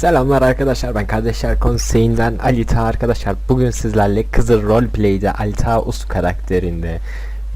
Selamlar arkadaşlar ben Kardeşler Konseyi'nden Alita arkadaşlar bugün sizlerle Kızıl Roleplay'de Alita Us karakterinde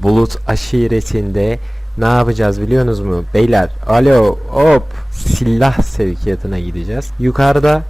Bulut aşiretinde ne yapacağız biliyorsunuz mu? Beyler alo hop silah sevkiyatına gideceğiz. Yukarıda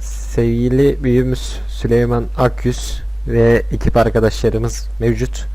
sevgili büyüğümüz Süleyman Akyüz ve ekip arkadaşlarımız mevcut.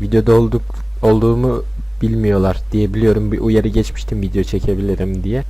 Videoda olduk olduğumu bilmiyorlar diye biliyorum. Bir uyarı geçmiştim video çekebilirim diye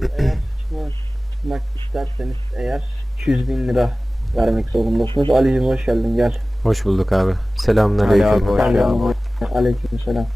Çıkmak isterseniz eğer 200 bin lira vermek zorundasınız. Ali'cim hoş geldin gel. Hoş bulduk abi. Hoş Aleyküm Aleyküm selam.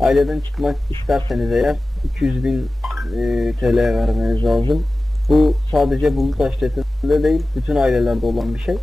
Aileden çıkmak isterseniz eğer 200 bin e, TL vermeniz lazım. Bu sadece Bulut Aşiretinde değil, bütün ailelerde olan bir şey.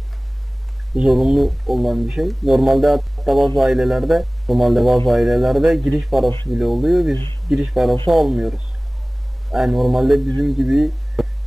Zorunlu olan bir şey. Normalde hatta bazı ailelerde, normalde bazı ailelerde giriş parası bile oluyor. Biz giriş parası almıyoruz. Yani normalde bizim gibi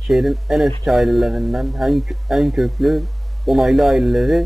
şehrin en eski ailelerinden, en, en köklü onaylı aileleri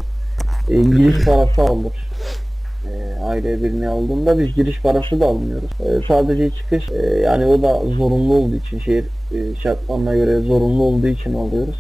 e, giriş parası alır. E, aile birini aldığında biz giriş parası da almıyoruz. E, sadece çıkış e, yani o da zorunlu olduğu için şehir e, şartlarına göre zorunlu olduğu için alıyoruz.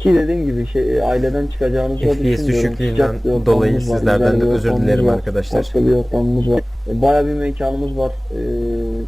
Ki dediğim gibi şey, e, aileden çıkacağınızı da düşünmüyorum. Sıcak dolayı sizlerden de özür dilerim var, arkadaşlar. Başka bir ortamımız var. E, Baya bir mekanımız var. E,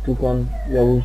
Tukan, Yavuz,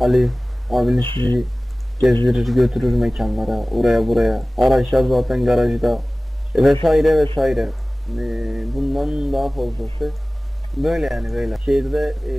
Ali abiniz sizi gezdirir götürür mekanlara oraya buraya. Araçlar zaten garajda e, vesaire vesaire. E, bundan daha fazlası böyle yani böyle. Şehirde e,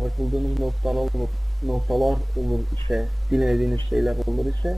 takıldığınız noktalar olur, noktalar olur ise bilmediğiniz şeyler olur ise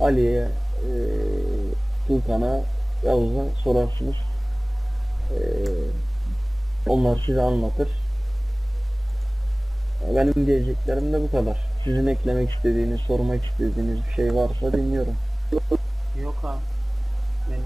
Ali'ye e, Tukan'a Yavuz'a sorarsınız. E, onlar size anlatır. Benim diyeceklerim de bu kadar. Sizin eklemek istediğiniz, sormak istediğiniz bir şey varsa dinliyorum. Yok abi. Benim.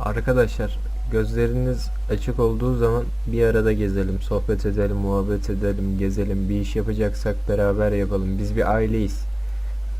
Arkadaşlar gözleriniz açık olduğu zaman bir arada gezelim, sohbet edelim, muhabbet edelim, gezelim. Bir iş yapacaksak beraber yapalım. Biz bir aileyiz.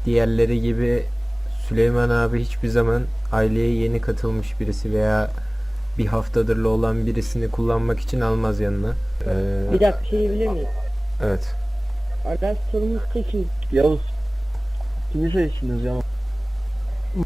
Diğerleri gibi Süleyman abi hiçbir zaman aileye yeni katılmış birisi veya bir haftadırlı olan birisini kullanmak için almaz yanına. Ee, Bir dakika şey bilir miyim? evet. Araç sorumuz kim? Yavuz, kimi seçtiniz ya?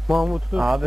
Mahmut'u Abi.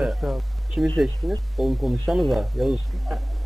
Kimi seçtiniz? Oğlum konuşsanıza Yavuz.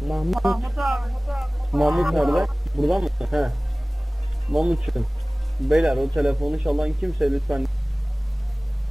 Mahmut. Mahmut nerede? Burada mı? He. Mahmut'cum. Beyler o telefonu çalan kimse lütfen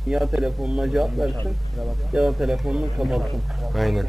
ya telefonuna cevap versin ya da telefonunu kapatsın. Aynen.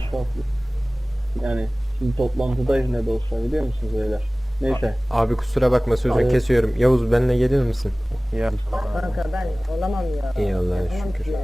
Yani şimdi toplantıdayız ne de olsa biliyor musunuz beyler? Neyse. Abi kusura bakma sözünü Abi. kesiyorum. Yavuz benimle gelir misin? Ya Kanka ben olamam ya. İyi Allah'a şükür. ki ya.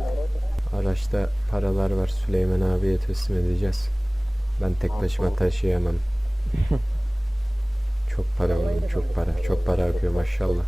Araçta paralar var Süleyman abiye teslim edeceğiz. Ben tek başıma taşıyamam. çok para oğlum çok para. Çok para akıyor maşallah.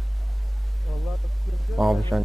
abi sen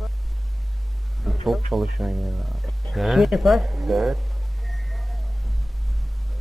çok çalışıyorsun ya. He? Kim yapar? Evet.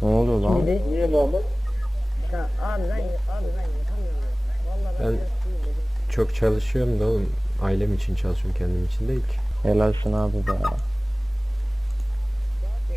Ne oluyor lan? Şimdi. Niye Mahmut? Abi ben abi ben yapamıyorum. ya. Vallahi ben, Ben- biraz değilim. Çok çalışıyorum da oğlum. Ailem için çalışıyorum kendim için değil ki. Helalsin abi be.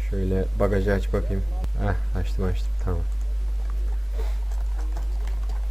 Şöyle bagajı aç bakayım. Heh açtım açtım tamam.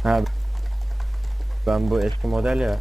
Ha ben bu eski model ya.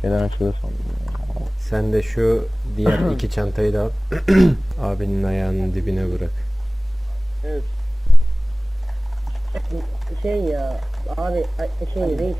Şeyden sandım. ya. Sen de şu diğer iki çantayı da al. Abinin ayağının dibine bırak. Evet. Şey ya abi şey reis.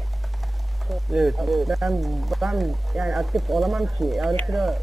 Evet. evet. Ben ben yani aktif olamam ki. Ara sıra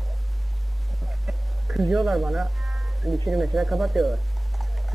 kızıyorlar bana. Bir mesela kapatıyorlar.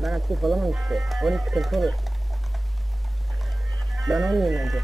Ben aktif olamam işte. Onun sıkıntı olur. Ben olmayayım bence.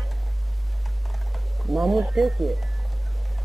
Mahmut diyor ki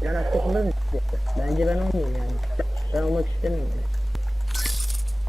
ben aktif olurum diyor. Bence ben olmayayım yani. Ben olmak istemiyorum. yani.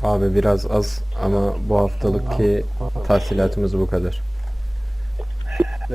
Abi biraz az ama bu haftalık ki tahsilatımız bu kadar.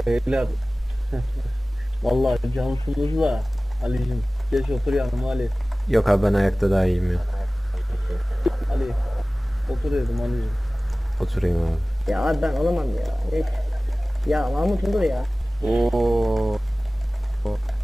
Beyler. Vallahi cansınız da Ali'cim. Geç otur yanıma Ali. Yok abi ben ayakta daha iyiyim ya. Ali. Otur dedim Ali'cim. Oturayım abi. Ya abi ben olamam ya. Neyse. Ya Mahmut olur ya. Oo.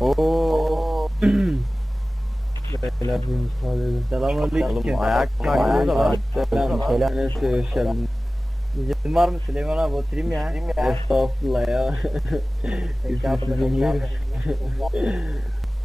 Oo. Beyler bir müsaade edin. Selamünaleyküm. Oğlum ayak kalkıyor da lan. Selam. Selam. Bey hoş geldin. İzin var mı Süleyman abi oturayım ya. Estağfurullah ya. Sizi buyurun.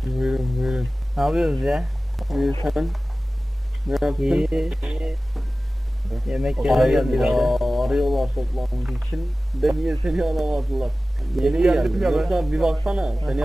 buyurun buyurun. Ne yapıyoruz ya? Ee, sen Ne yaptın? İyi. Yemek geldi ya arıyorlar toplantı için. Ben niye seni aramadılar? Yeni geldim. ya bir baksana seni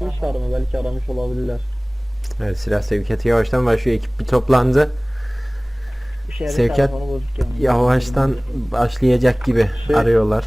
aramışlar mı? Belki aramış olabilirler. Evet silah sevkiyatı yavaştan başlıyor. Ekip bir toplandı. Sevkiyat telefonu bozuk yani. Yavaştan başlayacak gibi Şey- arıyorlar.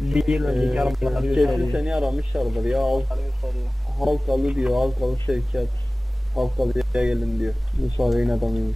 Bir yıl önceki Ee, arabalar kesin soruyor. seni aramışlardır ya Halk, Halkalı diyor Halkalı sevkiyat Halkalı'ya gelin diyor Musavi'nin adamıyım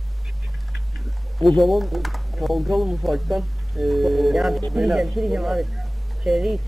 O zaman kalkalım ufaktan ee, Ya bir şey diyeceğim, bir şey diyeceğim abi. Şey reis.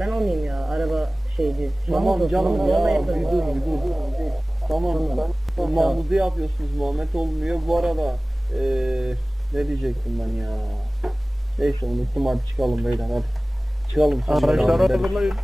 Ben olmayayım ya araba şeydi. Tamam canım ya bir dur bir dur Tamam Tamam. Mahmut'u yapıyorsunuz Muhammed olmuyor bu arada ee, Ne diyecektim ben ya Neyse unuttum hadi çıkalım beyler hadi Çıkalım Araçları hazırlayın.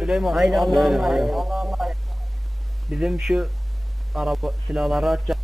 Süleyman. Aynen, aynen. Allah'ım Bizim şu araba silahları açacağım.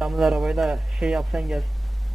Camız arabayı da şey yapsan gel.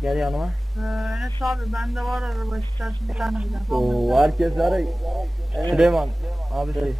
Gel yanıma. Ee, Enes abi bende var araba istersen bir tane bile. Oo, herkes ara Evet. Süleyman. Abisi.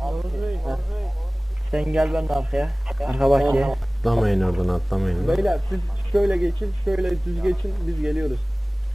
Sen gel ben de arkaya. Arka bahçeye. Atlamayın oradan atlamayın. Beyler siz şöyle geçin, şöyle düz geçin, biz geliyoruz.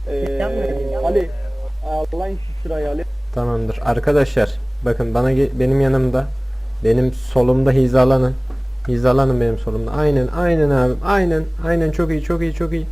Ee. Ali, Allah'ın sırayı Ali. Tamamdır. Arkadaşlar bakın bana benim yanımda benim solumda hizalanın. Hizalanın benim solumda. Aynen aynen abi. Aynen aynen çok iyi çok iyi çok iyi.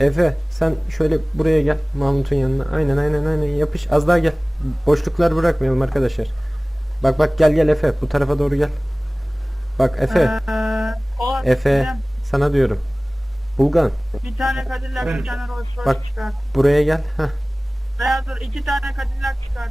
Efe sen şöyle buraya gel Mahmut'un yanına. Aynen aynen aynen yapış. Az daha gel. Boşluklar bırakmayalım arkadaşlar. Bak bak gel gel Efe bu tarafa doğru gel. Bak Efe Ee, o Efe sana diyorum. Bulgan bir tane Cadillac bir tane Rolls Royce Bak. çıkart. buraya gel. Heh. Veya dur iki tane Cadillac çıkart.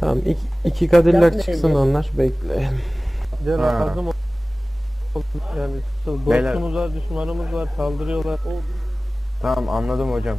Tamam iki, iki Cadillac çıksın ya. onlar. Bekle. Ha. Yani Beyler. dostumuz var, düşmanımız var, saldırıyorlar. Tamam anladım hocam.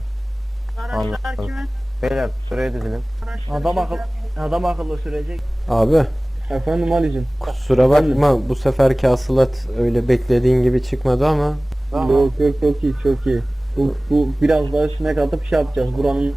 Araçlar Anladım. kimin? Beyler sıraya dizilin. Araçlar Adam akıl adam akıllı sürecek. Abi Efendim Ali'cim. Kusura bakma bu seferki hasılat öyle beklediğin gibi çıkmadı ama Yok yok çok iyi, çok iyi. Bu, bu biraz daha içine katıp şey yapacağız. Buranın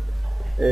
ee,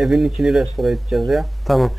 evin içini restore edeceğiz ya. tamam.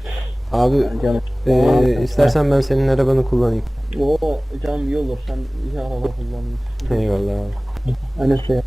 Abi Yani canım. e, istersen ben senin arabanı kullanayım. O canım iyi olur. Sen iyi araba kullanmışsın. Eyvallah abi. Enes ya.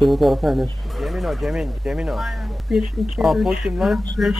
Dur bu tarafa Enes. Cemino Cemin Cemino. Aynen. 1, 2, Apo 3, kim lan? 4, 5.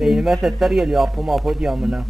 Beynime sesler geliyor. Apo mapo diye amına.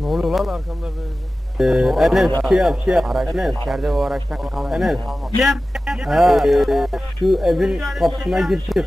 Ne oluyor lan arkamda böyle? Ee, Enes şey yap şey yap. Araç Enes. içeride o araçtan kalmayın. Enes. Cem. Ha. Ee, şu evin kapısına gir çık.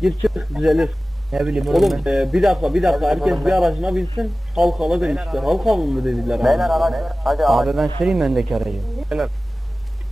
Gir çık düzelir. Ne bileyim oğlum Oğlum ben. e, bir dakika bir dakika herkes bir aracına binsin. Halkalı demişler. Halkalı mı dediler? abi? Hadi Abi ben süreyim öndeki aracı.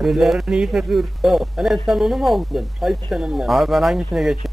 Gözlerini iyi. Yok. Enes sen onu mu aldın? Hay senin ben. Abi ben hangisine geçeyim?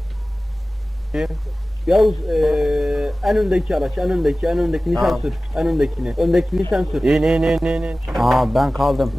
Yavuz e, en öndeki araç en öndeki en öndekini Tamam. sen sür. En öndekini. Öndekini sen sür. İn in in in in. Aa ben kaldım.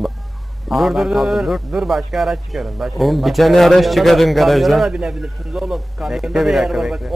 Dur dur dur dur dur başka araç çıkarın. Başka, Oğlum bir başka tane araç çıkarın Kamyona garajdan. da binebilirsiniz oğlum. Kamyonda Bekle da bir yer dakika, var bak. bekle.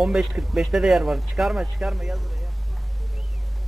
15-45'te de yer var. Çıkarma çıkarma gel buraya.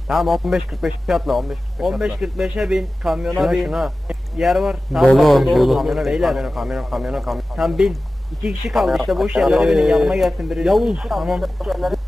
Tamam 15 45 atla 15 45 15-45'e bin. Kamyona Şuna bin. şuna. Yer var. Dolu, bak, dolu. Kamyona bin Beyler. kamyona kamyona kamyona kamyona. Tam bin. İki kişi kaldı işte boş yerlere binin yanıma gelsin biri. Yavuz. Tamam.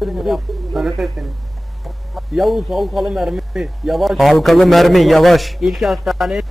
Dur dur. Yavuz halkalı mermi. Yavaş. Halkalı mermi yavaş. İlk hastane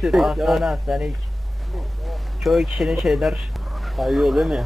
sür. Hastane hastane ilk. Çoğu kişinin şeyler Kayıyor değil mi?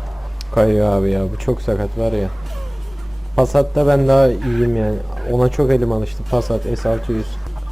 Kayıyor abi ya bu çok sakat var ya. Passat'ta ben daha iyiyim yani. Ona çok elim alıştı Passat S600.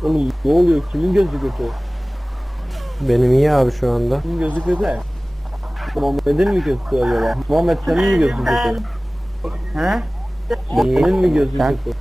Oğlum ne oluyor? Kimin gözü kötü? Benim iyi abi şu anda. Kimin gözü kötü? Muhammed'in mi gözü acaba? Muhammed senin mi gözün kötü? He? Senin mi gözün kötü?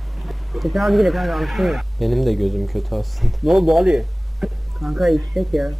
Sesin az geliyor kanka anlaşılmıyor. Benim de gözüm kötü aslında. Ne oldu Ali? Kanka yüksek ya.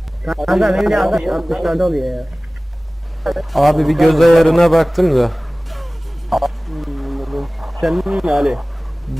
Kanka benim de 60 60'larda oluyor ya. Abi bir göz ayarına baktım da. Senin mi Ali?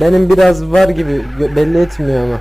Benim biraz var gibi belli etmiyor ama.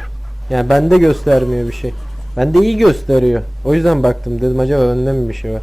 Yani bende göstermiyor bir şey. Bende iyi gösteriyor. O yüzden baktım dedim acaba önde mi bir şey var.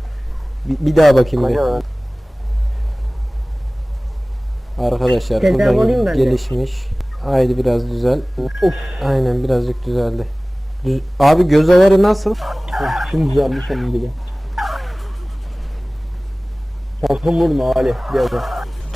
Bir, bir daha bakayım bir. Arkadaşlar buradan gelişmiş. Haydi biraz düzel. Of. Aynen birazcık düzeldi. Düz- Abi göz ayarı nasıl? Heh, Şimdi düzeldi senin gibi. Sakın vurma Ali. Gel gel.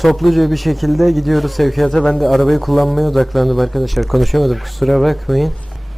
topluca bir şekilde gidiyoruz sevkiyata. Ben de arabayı kullanmaya odaklandım arkadaşlar. Konuşamadım kusura bakmayın.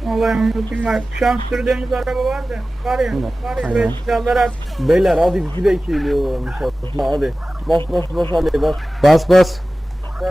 Vallahi anlatayım var. Şu an sürdüğümüz araba var da. Var ya. Var ya böyle silahları at. Beyler hadi bizi bekliyorlarmış aslında hadi. Bas bas bas hadi bas. Bas bas.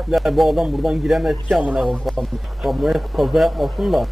Ya bu adam buradan giremez ki amına koyayım. Kamyonet kaza yapmasın da.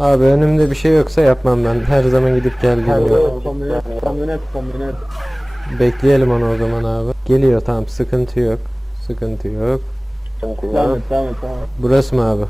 Abi önümde bir şey yoksa yapmam ben. Her zaman gidip Evet, yer. kamyonet kamyonet kamyonet. Bekleyelim onu o zaman abi. Geliyor tamam sıkıntı yok. Sıkıntı yok. Et devam et. Burası mı abi?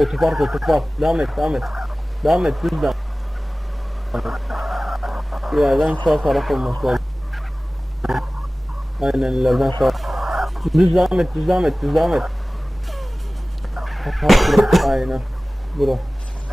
Otopark otopark. Devam et devam et. Devam et düz devam. Bir yerden sağ taraf olması lazım. Aynen ileriden sağ. Düz devam et düz devam et düz devam et. Aynen. Bura.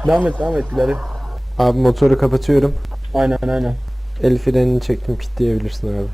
Devam et devam et ileri. Abi motoru kapatıyorum. Aynen aynen. El frenini çektim kilitleyebilirsin abi.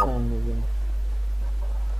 Anladım.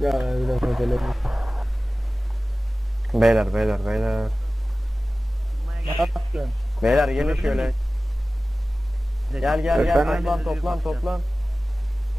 Ya biraz acele et. Beyler beyler beyler. Ne yaptın? Beyler gelin şöyle. Gel gel gel Efendim? toplan toplan toplan.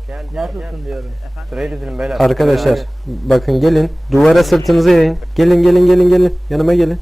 Gel gel gel. Nasılsın diyorum. Sırayı dizilin beyler. Arkadaşlar bakın gelin. Duvara sırtınızı yayın. Gelin gelin gelin gelin. Yanıma gelin.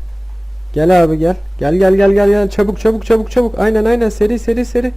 Gel abi gel. Gel gel gel gel gel. Çabuk çabuk çabuk çabuk. Aynen aynen seri seri seri.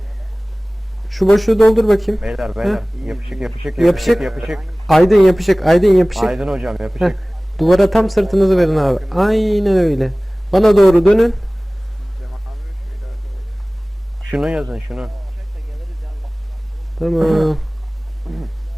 Şu boşluğu doldur bakayım. Beyler beyler yapışık yapışık Yapışık. yapışık yapışık. Aydın yapışık. Aydın yapışık. Aydın hocam yapışık. Duvara tam sırtınızı verin abi. Aynen öyle. Bana doğru dönün. Şunu yazın şunu. Tamam.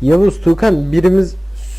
Yavuz Tuğkan birimiz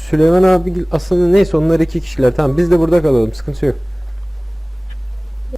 Süleyman abi aslında neyse onlar iki kişiler. Tamam biz de burada kalalım. Sıkıntı yok.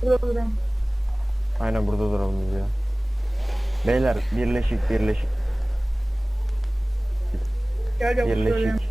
Burada durun. Aynen burada duralım biz ya. Beyler birleşik birleşik Gel gel söyleyeyim. birleşik.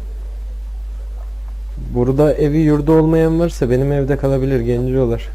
Burada evi yurdu olmayan varsa benim evde kalabilir gencolar.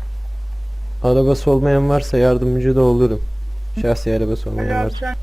Arabası olmayan varsa yardımcı da olurum. Şahsi arabası olmayan abi varsa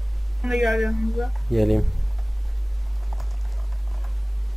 sen de gel yanımıza. geleyim.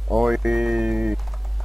Oy.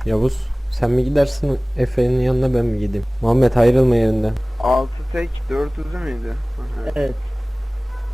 Yavuz sen mi gidersin Efe'nin yanına ben mi gideyim? Muhammed ayrılma yerinden. 6 tek 4 uzun muydu? Hı hı. Evet.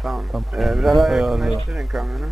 Tamam. Tamam. Ee, biraz Eyvallah. yakınlaştırın kamyonu.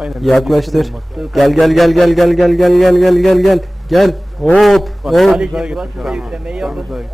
Aynen. Yaklaştır. Bak, Gel gel gel gel gel gel gel gel gel gel gel. Gel. Hop Bak, hop. Ali güzel burası da yüklemeyi tamam. yapın. Güzel.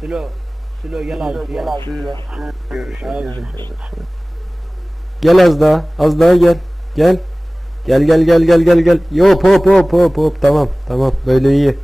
Silo. Silo gel abi gel abi. Siz görüşürüz. Gel az daha. Az daha gel. Gel. Gel gel gel gel gel gel. Hop hop hop hop hop. Tamam tamam böyle iyi.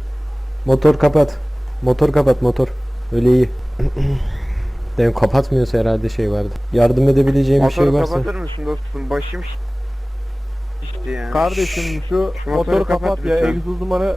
Motor kapat. Motor kapat motor. Öyle iyi. Dedim kapatmıyorsa herhalde şey vardı. Yardım edebileceğim bir şey Motoru varsa. kapatır mısın dostum? Başım şi- şişti ya. Kardeşim şu Şu motoru motoru kapat kapat ya. lütfen. Egzoz dumanı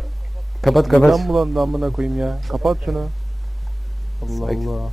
Kapat kapat. midem bulandı amına koyayım ya. Kapat şunu. Allah Sakin. Allah.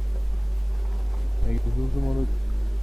Egzoz dumanı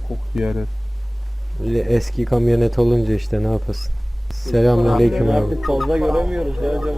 koktu yere. Eski kamyonet olunca işte ne yapasın. Selamünaleyküm abi. Artık fazla göremiyoruz ya abi.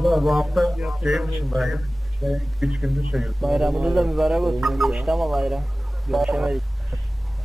Valla bu hafta şehir dışındayım. İşte 3 gündür şey yapıyorum. Bayramınız da mübarek olsun. Geçti ama bayram. Görüşemedik.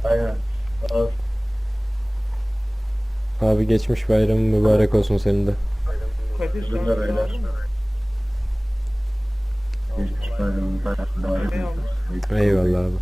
Aynen. Abi geçmiş bayramın mübarek olsun senin de. Kadir. Eyvallah abi.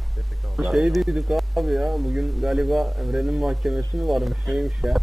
Şey duyduk abi ya bugün galiba Emre'nin mahkemesi mi varmış neymiş ya?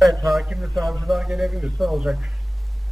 Evet, hakimle savcılar gelebilirse olacak.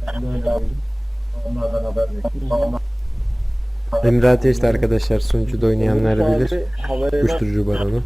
Ben de öyle aldım. Onlardan haber bekliyorum. Emre Ateş'te arkadaşlar sunucuda oynayanlar bilir. Uyuşturucu baronu.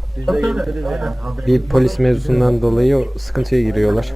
Bir polis mevzusundan dolayı sıkıntıya giriyorlar.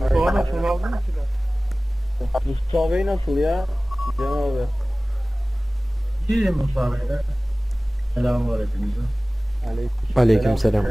Mustafa Bey nasıl ya? Cem abi. İyiyim Musa Bey'de. Selam var hepinize. Aleykümselam.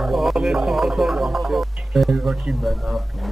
Abi kapatalım. Şöyle bir bakayım ben ne yaptım. ya.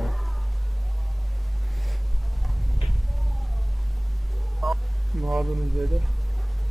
Ne yapıyorsunuz beyler?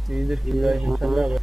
İyidir İbrahim sen ne haber?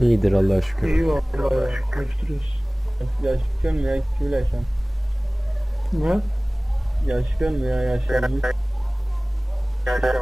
İyidir Allah'a şükür. İyi valla ya. Görüşürüz. Yaşıkın mı ya Kibile sen? Ne? Yaşıkın mı ya yaşlanmış?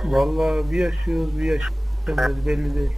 Valla bir yaşıyoruz bir yaşamıyoruz belli değil.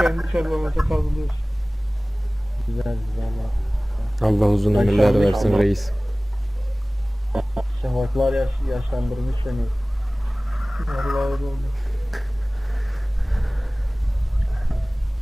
Kendi çabamıza takılıyoruz. Güzel güzel. Allah uzun ömürler versin reis. Şafaklar yaş, yaşlandırmış seni. Valla öyle oldu.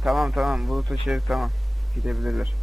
Tamam tamam bulut ışığı tamam. Gidebilirler.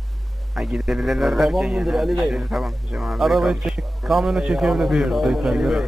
Ha gidebilirler Tamam derken mıdır yani Ali Bey? tamam Cem abi Arabayı çek, kamyonu çekebilir. Ali Bey.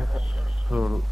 Sorun.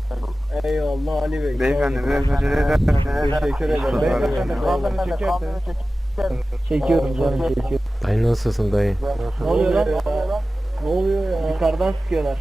Eyvallah Ali Bey. Beyefendi biraz ederseniz Teşekkür ederim. Beyefendi kamyonu Çekiyorum canım çekiyorum. Dayı nasılsın dayı? Ne oluyor lan? Ne oluyor ya? Yukarıdan sıkıyorlar.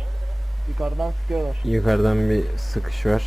Yukarıdan sıkıyorlar. Yukarıdan bir sıkış var.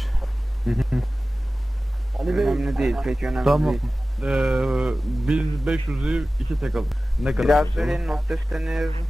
Ali Bey. önemli değil pek önemli Tamam. değil. Ee, biz 500'ü 2 tek aldık. Ne kadar? Bir daha söyleyin not defterine yazın.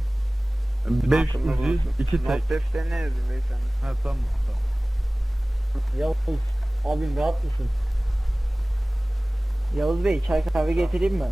500'ü 2 tek. Not defterine yazın beyefendi. Ha tamam. Yavuz. Abim rahat mısın? Yavuz Bey çay kahve getireyim mi?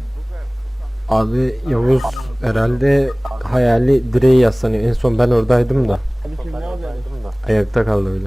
Abi Yavuz herhalde hayali direğe yaslanıyor. En son ben oradaydım da. Abiciğim ne yapıyorsun? Ayakta kaldı öyle.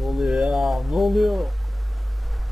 Ne oluyor ya? Ne oluyor?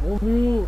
Ne oluyor?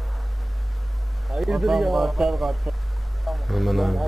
Hayırdır Adam ya? kartal kartal. Aman abi.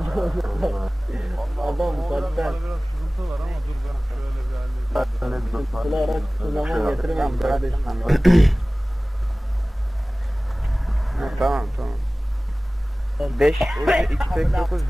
Adam zaten biraz sıkıntı var ama araç zaman getiremeyin kardeşim. Tamam tamam. 5 2 tek 9 mu?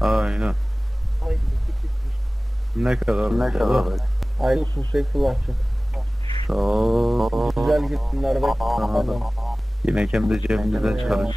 Aynen. Ne kadar? Ne kadar? Hayırlı olsun Seyfullah'cığım. Sağ ol. Güzel günlerde adam. Yemek hem de cebimizden çıkarız.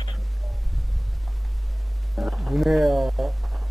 Bu ne ya?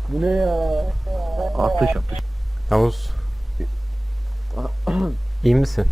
Bu ne ya? Atış atış. Yavuz. İyi misin?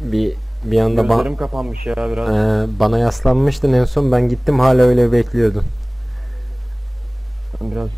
Bir bir anda ba- Gözlerim kapanmış ya biraz. Ee, bana yaslanmıştın en son ben gittim hala öyle bekliyordun. Biraz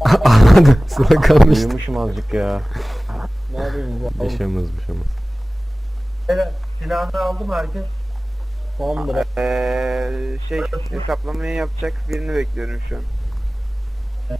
Anladım. Sıra kalmıştı. uyumuşum azıcık ya. Ne yapayım ya? Bir şey olmaz bir şey olmaz. Evet, silahını aldı mı herkes? Tamamdır. Eee şey hesaplamayı yapacak birini bekliyorum şu an.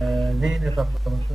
Ee, neyin hesaplaması?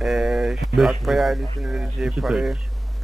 Eee şu 500. Akbay ailesine vereceği İki parayı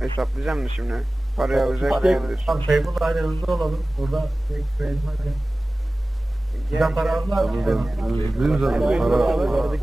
hesaplayacağım mı şimdi? Parayı alacak mıdır? Tamam şey bu aile hızlı olalım. Burada tek benim hadi. Sizden para aldılar mı? Zaten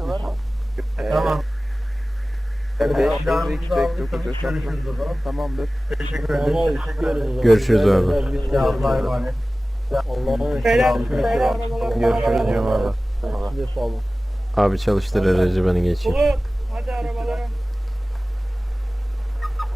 para. Tamam. Beş iki tek aldıysanız dokuz hesapla. görüşürüz o zaman. Tamamdır. Teşekkür Tamam ederiz. o zaman. Görüşürüz abi. Ya Allah'a emanet. Allah'a emanet. Görüşürüz abi. Size sağ olun. Abi çalıştır aracı beni geçeyim.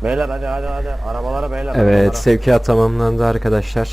Beyler hadi hadi hadi. Arabalara beyler. Evet arabalara. sevkiyat tamamlandı arkadaşlar.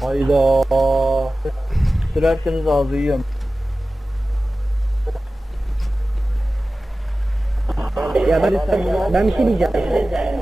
Hayda. Sürerseniz ağzı yiyorum. Ya ben, ben bir şey diyeceğim.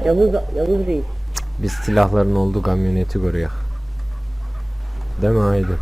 Yavuz, Yavuz Bey. Biz silahların olduğu kamyoneti koruyak. Değil mi Aydın?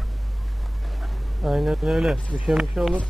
Aynen öyle. Bir şey bir şey olur.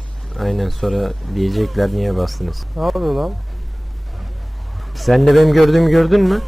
Aynen sonra diyecekler niye bastınız. Ne yapıyor lan? Sen de benim gördüğümü gördün mü?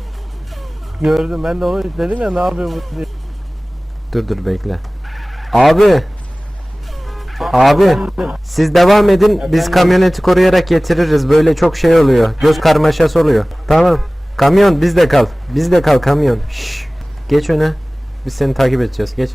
Gördüm ben de onu dedim ya ne yapıyor bu diye. Dur dur bekle. Abi. Abi. Siz devam edin. Biz kamyoneti koruyarak getiririz. Böyle çok şey oluyor. Göz karmaşası oluyor. Tamam. Kamyon bizde kal. Bizde kal kamyon. Şşş. Geç öne. Biz seni takip edeceğiz. Geç.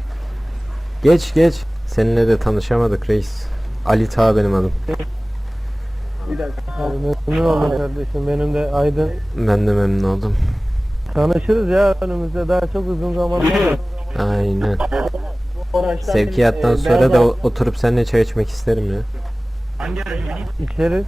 Geç geç. Seninle de tanışamadık reis. Ali Ta benim adım. Bir dakika. Memnun oldum kardeşim. Benim de Aydın. Ben de memnun oldum. Tanışırız ya önümüzde daha çok uzun zaman. Aynen. Sevkiyattan e, sonra da oturup seninle çay içmek isterim ya. İçeriz.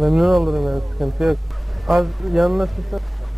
Memnun olurum yani sıkıntı yok. Az yanına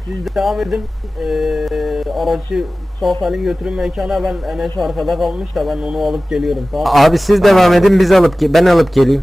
Siz devam edin. Ee, aracı sağ salim götürün mekana. Ben Enes arkada kalmış da ben onu alıp geliyorum. Tamam. Abi siz devam edin biz alıp ge- ben alıp geleyim.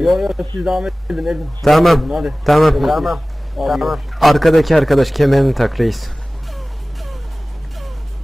Yo yo siz devam edin edin. Tamam. edin, hadi. Tamam. Tamam. Tamam. Arkadaki arkadaş kemerini tak reis.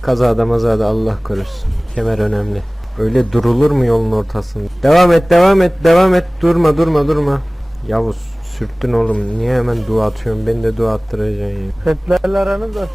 Kazada mazada Allah korusun. Kemer önemli. Öyle durulur mu yolun ortasında? Devam et devam et devam et. Durma durma durma. Yavuz sürttün oğlum. Niye hemen dua atıyorsun? Beni de dua attıracaksın ya. Redlerle aranız da.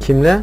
Kimle?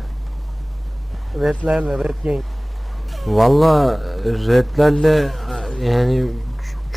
Redlerle, Red Gang. Valla redlerle yani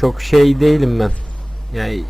çok şey değilim ben. Yani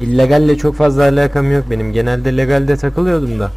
illegalle çok fazla alakam yok benim. Genelde legalde takılıyordum da.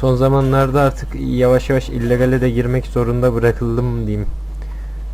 Son zamanlarda artık yavaş yavaş illegale de girmek zorunda bırakıldım diyeyim.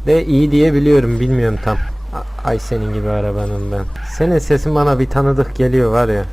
De iyi diye biliyorum bilmiyorum tam. Ay senin gibi arabanın ben. Senin sesin bana bir tanıdık geliyor var ya.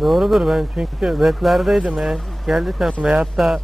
Doğrudur ben çünkü redlerdeydim he. Geldi sen ve hatta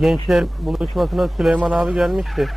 gençler buluşmasına Süleyman abi gelmişti.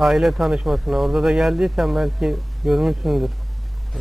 aile tanışmasına. Orada da geldiysen belki görmüşsündür.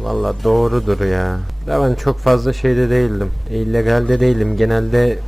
Valla doğrudur ya. Ben çok fazla şeyde değildim. illegalde değilim. Genelde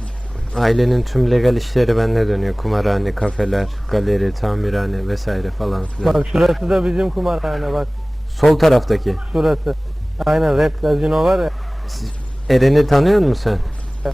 ailenin tüm legal işleri bende dönüyor. Kumarhane, kafeler, galeri, tamirhane vesaire falan filan. Bak şurası da bizim kumarhane bak. Sol taraftaki. Şurası. Aynen Red Casino var ya. Eren'i tanıyor musun sen?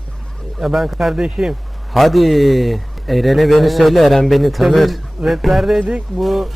Ya ben kardeşiyim. Hadi Eren'e beni Aynen. söyle Eren beni İşte tanır. biz redlerdeydik bu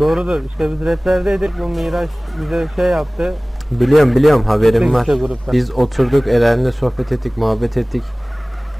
Doğrudur. İşte biz redlerdeydik. Bu Miraç bize şey yaptı. Biliyorum biliyorum haberim var. İşte gruptan. Biz oturduk Eren'le sohbet ettik, muhabbet ettik.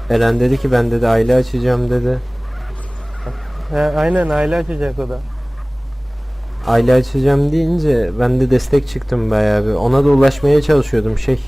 Eren dedi ki ben dedi aile açacağım dedi. He, aynen aile açacak o da. Aile açacağım deyince ben de destek çıktım bayağı bir. Ona da ulaşmaya çalışıyordum şey.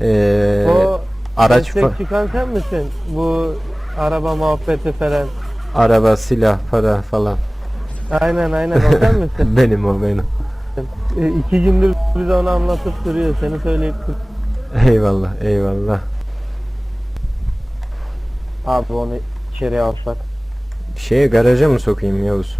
Ee, o araç destek çıkan sen misin? Bu araba muhabbeti falan. araba, silah, para falan. Aynen aynen o sen misin? benim o benim. E, iki gündür bize onu anlatıp duruyor. Seni söyleyip dur- Eyvallah, eyvallah. Abi onu içeriye alsak. Şeye garaja mı sokayım Yavuz?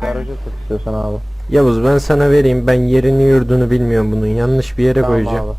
Garaja tut istiyorsan abi. Yavuz ben sana vereyim. Ben yerini yurdunu bilmiyorum bunun. Yanlış bir yere Tamam koyacağım. abi.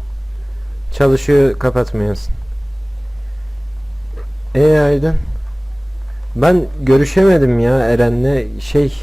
Çalışıyor kapatmayasın. E Aydın. Ben görüşemedim ya Eren'le şey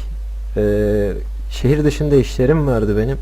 eee, şehir dışında işlerim vardı benim.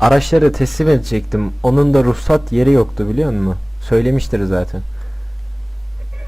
Araçları teslim edecektim. Onun da ruhsat yeri yoktu biliyor musun? Söylemiştir zaten.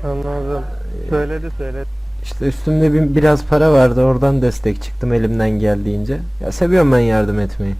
Anladım. Söyledi söyledi. İşte üstümde bir, biraz para vardı oradan destek çıktım elimden geldiğince. Ya seviyorum ben yardım etmeyi.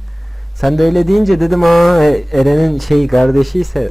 Sen de öyle deyince dedim aa E- Eren'in şey kardeşiyse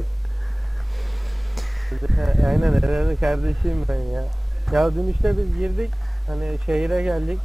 aynen Eren'in kardeşiyim ben ya. Ya dün işte biz girdik. Hani şehire geldik.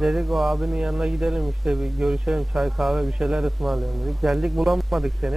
Dedik o abinin yanına gidelim işte bir görüşelim çay kahve bir şeyler ısmarlayalım dedik. Geldik bulamadık seni.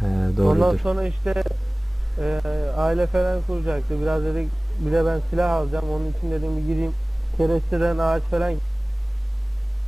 He, Ondan doğrudur. sonra işte e, aile falan kuracaktı. Biraz dedik bir de ben silah alacağım. Onun için dedim bir gireyim. Keresteden ağaç falan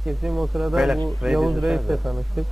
keseyim o sırada Beyler, bu sırayı Yavuz Reis'le de. tanıştık.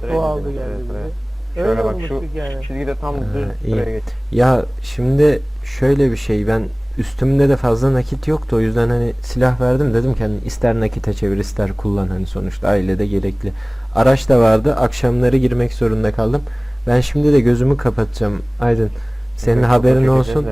Sıraya o aldı geldi evet, sıraya. bizi. Şöyle Öyle bak şu, olmuştuk yani. şu çizgide tam Ha, düz iyi. sıraya geç. Ya şimdi şöyle bir şey ben üstümde de fazla nakit yoktu o yüzden hani silah verdim dedim ki hani ister nakite çevir ister kullan hani sonuçta ailede gerekli. Araç da vardı akşamları girmek zorunda kaldım. Ben şimdi de gözümü kapatacağım Aydın. Senin Evet, haberin olsun.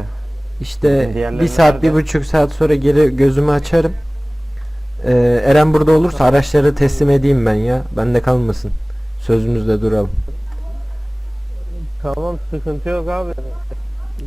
İşte diğerleri bir saat bir nerede? buçuk saat sonra geri gözümü açarım. Ee, Eren burada olursa araçları teslim edeyim ben ya. Bende kalmasın. Sözümüzde duralım. Tamam sıkıntı yok abi.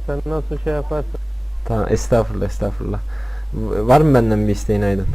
Sen nasıl şey yaparsın. Tamam estağfurullah estağfurullah. Var mı benden bir isteğin Aydın?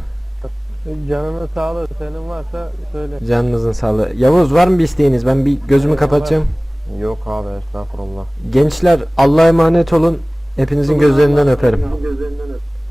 Canına sağlık. Senin varsa söyle. Canınızın sağlığı. Yavuz var mı bir isteğiniz? Ben bir gözümü kapatacağım. Yok abi estağfurullah. Gençler Allah'a emanet olun. Hepinizin gözlerinden öperim.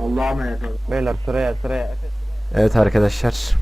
Allah'a emanet olun. Beyler sıraya sıraya. Evet arkadaşlar.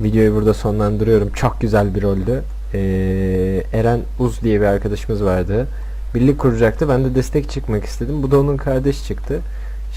Videoyu burada sonlandırıyorum. Çok güzel bir roldü. Ee, Eren Uz diye bir arkadaşımız vardı. Birlik kuracaktı. Ben de destek çıkmak istedim. Bu da onun kardeş çıktı.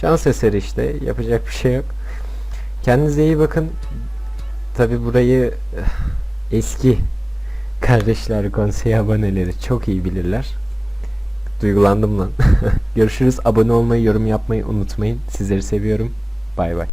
Şans eseri işte. Yapacak bir şey yok. Kendinize iyi bakın. Tabi burayı eh, eski kardeşler konseyi aboneleri çok iyi bilirler. Duygulandım lan. Görüşürüz. Abone olmayı, yorum yapmayı unutmayın. Sizleri seviyorum. Bay bay.